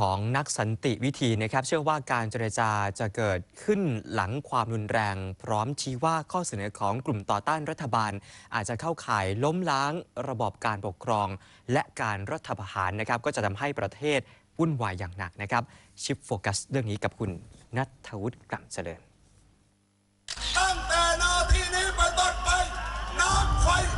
ของนักสันติวิธีนะครับ เชื่อว่าการเจรจาจะเกิดขึ้นหลังความรุนแรง พร้อมชี้ว่าข้อเสนอของกลุ่มต่อต้านรัฐบาล อาจจะเข้าข่ายล้มล้างระบอบการปกครอง และการรัฐประหารนะครับ ก็จะทำให้ประเทศวุ่นวายอย่างหนักนะครับ ชิปโฟกัสเรื่องนี้กับคุณนัทวุฒิกล่ำเจริญ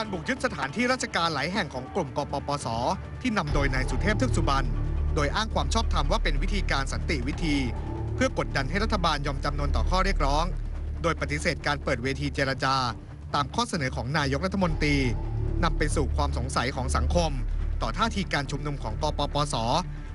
การบุกยึดสถานที่ราชการหลายแห่งของกลุ่มกปปส ที่นำโดยนายสุเทพทึกสุบรรณโดยอ้างความชอบธรรมว่าเป็นวิธีการสันติวิธี เพื่อกดดันให้รัฐบาลยอมจำนนต่อข้อเรียกร้อง โดยปฏิเสธการเปิดเวทีเจรจา ตามข้อเสนอของนายกรัฐมนตรีนำไปสู่ความสงสัยของสังคม ต่อท่าทีการชุมนุมของกปปส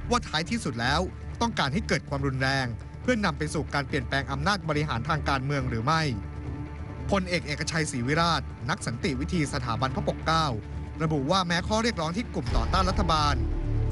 ว่าท้ายที่สุดแล้ว ต้องการให้เกิดความรุนแรง เพื่อนนำไปสู่การเปลี่ยนแปลงอำนาจบริหารทางการเมืองหรือไม่ พลเอกเอกชัยศรีวิราช นักสันติวิธีสถาบันพระปกเกล้าระบุว่าแม้ข้อเรียกร้องที่กลุ่มต่อต้านรัฐบาล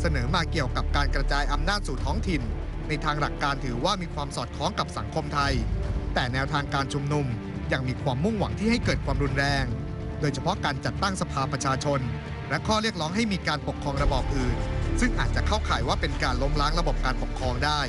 เสนอมาเกี่ยวกับการกระจายอำนาจสู่ท้องถิ่น ในทางหลักการถือว่ามีความสอดคล้องกับสังคมไทย แต่แนวทางการชุมนุมยังมีความมุ่งหวังที่ให้เกิดความรุนแรง โดยเฉพาะการจัดตั้งสภาประชาชน และข้อเรียกร้องให้มีการปกครองระบอบอื่น ซึ่งอาจจะเข้าข่ายว่าเป็นการล้มล้างระบบการปกครองได้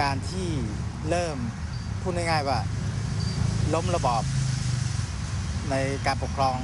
การที่เริ่มพูดง่ายๆว่าล้มระบอบ ในการปกครอง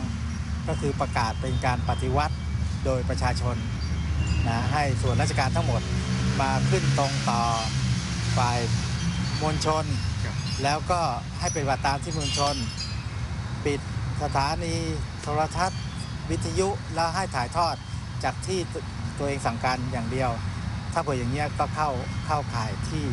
ก็คือประกาศเป็นการปฏิวัติโดยประชาชนนะให้ส่วนราชการทั้งหมดมาขึ้นตรงต่อฝ่ายมวลชนครับแล้วก็ให้เป็นวัตตามที่มวลชน ปิดสถานีโทรทัศน์ วิทยุแล้วให้ถ่ายทอดจากที่ตตัวเองสั่งการอย่างเดียว ถ้าเกิดอย่างเงี้ยก็เข้าเข้าข่ายที่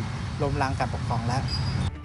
ล้มล้างการปกครองแล้ว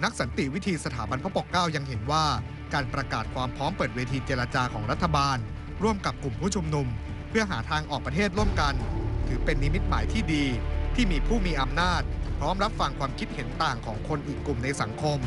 นักสันติวิธีสถาบันพระปกเกล้ายังเห็นว่า การประกาศความพร้อมเปิดเวทีเจรจาของรัฐบาล ร่วมกับกลุ่มผู้ชุมนุม เพื่อหาทางออกประเทศร่วมกัน ถือเป็นนิมิตหมายที่ดี ที่มีผู้มีอำนาจ พร้อมรับฟังความคิดเห็นต่างของคนอีกกลุ่มในสังคม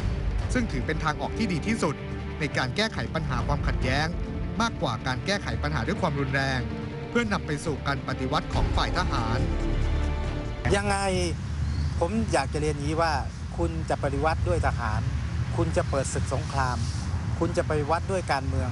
ซึ่งถือเป็นทางออกที่ดีที่สุด ในการแก้ไขปัญหาความขัดแย้ง มากกว่าการแก้ไขปัญหาด้วยความรุนแรง เพื่อนำไปสู่การปฏิวัติของฝ่ายทหาร ยังไงผมอยากจะเรียนงนี้ว่าคุณจะปฏิวัติด้วยทหาร คุณจะเปิดศึกสงคราม คุณจะไปวัติด้วยการเมือง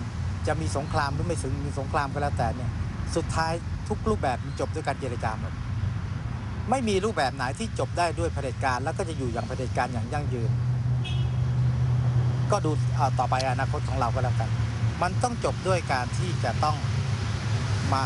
จะมีสงครามหรือไม่ถึงมีสงครามก็แล้วแต่เนี่ยสุดท้ายทุกรูปแบบมันจบด้วยการเจรจาหมดไม่มีรูปแบบไหนที่จบได้ด้วยเผด็จการ แล้วก็จะอยู่อย่างเผด็จการอย่างยั่งยืน ก็ดูต่อไปอนาคตของเราก็แล้วกัน มันต้องจบด้วยการที่จะต้องมา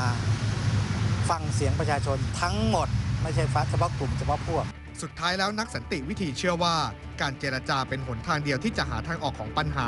ฟังเสียงประชาชนทั้งหมด ไม่ใช่ฟ้าเฉพาะกลุ่มเฉพาะพวก สุดท้ายแล้วนักสันติวิธีเชื่อว่า การเจรจาเป็นหนทางเดียวที่จะหาทางออกของปัญหา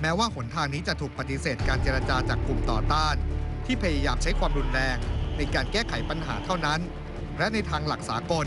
แม้ว่าหนทางนี้จะถูกปฏิเสธการเจรจาจากกลุ่มต่อต้าน ที่พยายามใช้ความรุนแรง ในการแก้ไขปัญหาเท่านั้น และในทางหลักสากล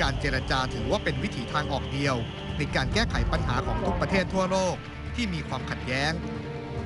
การเจรจาถือว่าเป็นวิถีทางออกเดียว ในการแก้ไขปัญหาของทุกประเทศทั่วโลกที่มีความขัดแย้ง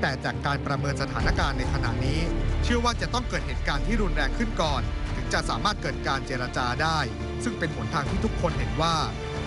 แต่จากการประเมินสถานการณ์ในขณะนี้ เชื่อว่าจะต้องเกิดเหตุการณ์ที่รุนแรงขึ้นก่อน ถึงจะสามารถเกิดการเจรจาได้ ซึ่งเป็นหนทางที่ทุกคนเห็นว่า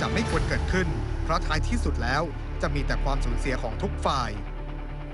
จะไม่ควรเกิดขึ้น เพราะท้ายที่สุดแล้วจะมีแต่ความสูญเสียของทุกฝ่าย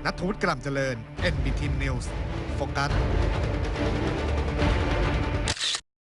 นัทวุฒิกล่ำเจริญ NBT News โฟกัส